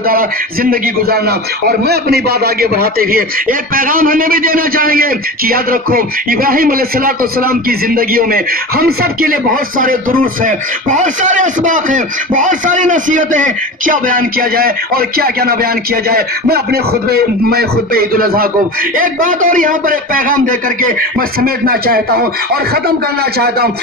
تعالیٰ زندگی گزارنا اور میں اپنی بات آگے بڑھاتے ہوئے ایک پیغام ہمیں بھی دینا چاہیں گے۔ کہ یاد رکھو ابراہیم علیہ السلاۃ والسلام کی زندگیوں میں ہم سب کے لیے بہت سارے دروس ہیں بہت سارے اسباق ہیں بہت ساری نصیحتیں ہیں۔ کیا بیان کیا جائے اور کیا کیا نہ بیان کیا جائے؟ میں اپنے خطبے میں خطبے عید الاضحیٰ کو ایک بات اور یہاں پر ایک پیغام دے کر کے میں سمیٹنا چاہتا ہوں اور ختم کرنا چاہتا ہوں۔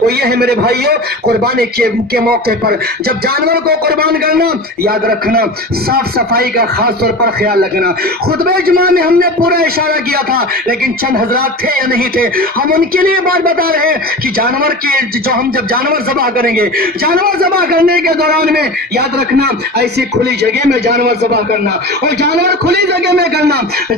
وہ یہ ہے میرے بھائیوں قربانی کے, موقع پر جب جانور کو قربان کرنا یاد رکھنا صاف صفائی کا خاص طور پر خیال رکھنا۔ خطبہ جمعہ میں ہم نے پورا اشارہ کیا تھا لیکن چند حضرات تھے یا نہیں تھے؟ ہم ان کے لیے بات بتا رہے ہیں کہ جانور کی جو ہم جب جانور ذبح کریں گے، جانور ذبح کرنے کے دوران میں یاد رکھنا، ایسی کھلی جگہ میں جانور ذبح کرنا اور جانور کھلی جگہ میں کرنا۔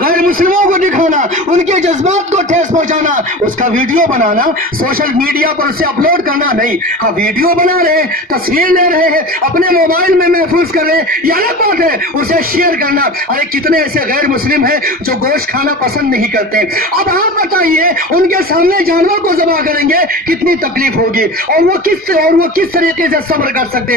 غیر مسلموں کو دکھانا ان کے جذبات کو ٹھیس پہنچانا، اس کا ویڈیو بنانا، سوشل میڈیا پر اسے اپلوڈ کرنا نہیں۔ ہاں ویڈیو بنا رہے ہیں تصویر لے رہے ہیں، اپنے موبائل میں محفوظ کر رہے ہیں، یہ الگ بات ہے، اسے شیئر کرنا۔ ارے، کتنے ایسے غیر مسلم ہیں جو گوشت کھانا پسند نہیں کرتے۔ اب آپ بتائیے، ان کے سامنے جانور کو ذبح کریں گے، کتنی تکلیف ہوگی؟ اور وہ کس اور وہ کس طریقے سے صبر کر سکتے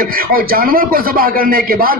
اور جانور کو ذبح کرنے کے بعد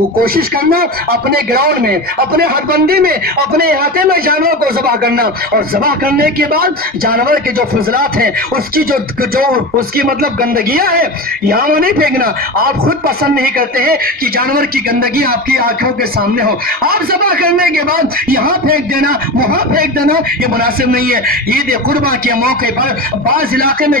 کوشش کرنا اپنے گراؤنڈ میں، اپنے حد بندی میں، اپنے احاطے میں جانور کو کو ذبح کرنا اور ذبح کرنے کے بعد جانور کے جو فضلات ہیں، اس کی جو جو اس کی مطلب گندگیاں ہیں، یہاں وہ نہیں پھینکنا۔ آپ خود پسند نہیں کرتے ہیں کہ جانور کی گندگی آپ کی آنکھوں کے سامنے ہو۔ آپ ذبح کرنے کے بعد یہاں پھینک دینا، وہاں پھینک دینا، یہ مناسب نہیں ہے۔ عید قربا کے موقع پر بعض علاقے میں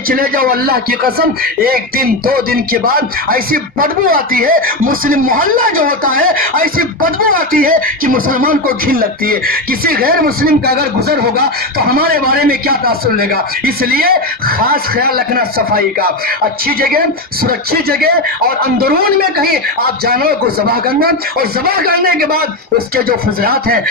چلے جاؤ، اللہ کی قسم، ایک دن، دو دن کے بعد ایسی بدبو آتی ہے، مسلم محلہ جو ہوتا ہے، ایسی بدبو آتی ہے کہ مسلمان کو گھن لگتی ہے۔ کسی غیر مسلم کا اگر گزر ہوگا تو ہمارے بارے میں کیا تاثر لے گا؟ اس لیے خاص خیال رکھنا صفائی کا۔ اچھی جگہ سرکشت جگہ اور اندرون میں کہیں آپ جانور کو ذبح کرنا۔ اور ذبح کرنے کے بعد اس کے جو فضلات ہیں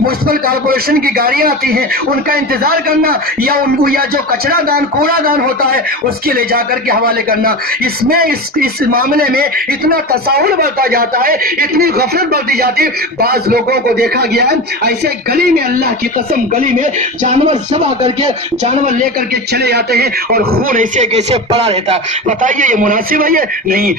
میونسپل کارپوریشن کی گاڑیاں آتی ہیں ان کا انتظار کرنا یا ان کو یا جو کچرا دان کوڑا دان ہوتا ہے اس کے لے جا کر کے حوالے کرنا۔ اس میں اس, اس معاملے میں اتنا تصاول بڑھتا جاتا ہے اتنی غفلت بڑھتی جاتی ہے۔ بعض لوگوں کو دیکھا گیا ہے ایسے گلی میں اللہ کی قسم گلی میں جانور ذبح کر کے جانور لے کر کے چلے جاتے ہیں اور خون ایسے کیسے پڑا رہتا ہے۔ بتائیے یہ مناسب ہے یہ نہیں؟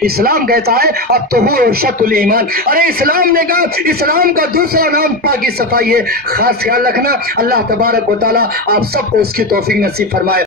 اسلام کہتا ہے اب تو ہو شک الایمان۔ ارے اسلام نے کہا، اسلام کا دوسرا نام پاکی صفائی ہے۔ خاص خیال رکھنا، اللہ تبارک و تعالیٰ آپ سب کو اس کی توفیق نصیب فرمائے۔